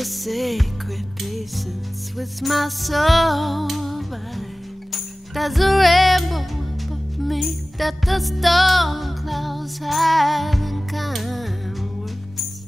a sacred patience with my soul bides. There's a rainbow above me that the storm clouds hide, and kind words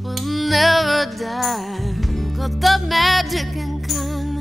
will never die. Got the magic and kind.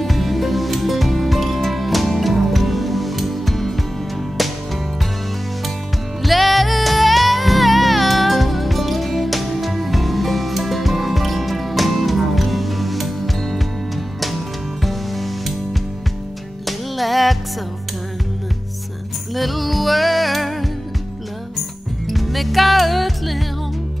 Acts of kindness and little words of love make our earthly home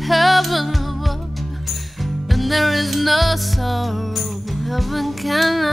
heaven above. And there is no sorrow heaven cannot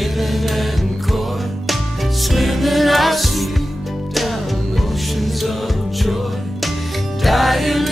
healing and court, swimming I sleep down oceans of joy, die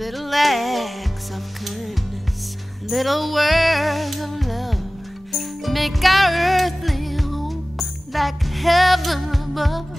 Little acts of kindness, little words of love make our earthly home like heaven above.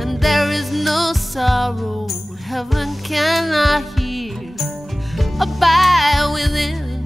And there is no sorrow heaven cannot heal. Abide within,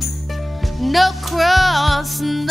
no cross, no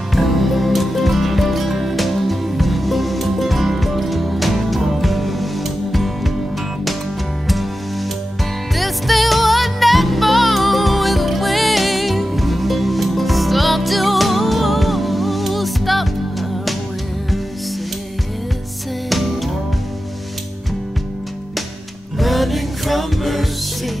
running from mercy,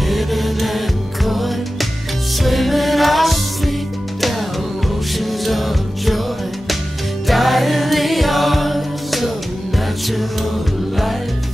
hidden and caught, swimming our sleep down oceans of joy, die in the arms of natural life,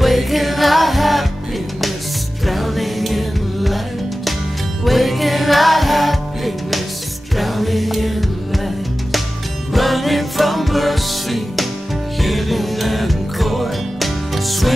waking our happiness, drowning in light, waking our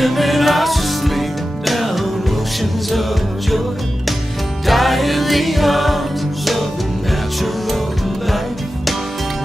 Swimming sleep down. Oceans of joy, die in the arms of the natural life,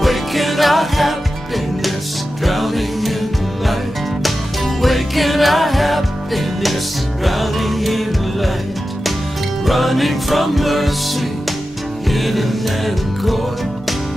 waking our happiness, drowning in light, waking our happiness, drowning in light, running from mercy, hidden and caught,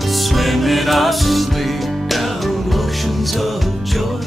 swimming sleep down. Oceans of joy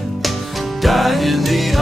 die in the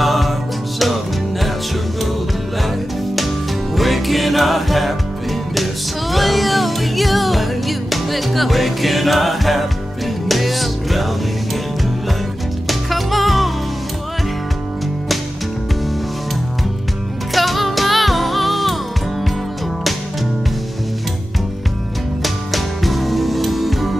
our happiness, Oh, you, you, you, wake up. waking our happiness, drowning in the light. Come on, boy. Come on.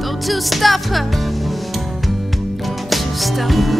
Don't you stop her. Don't you stop her.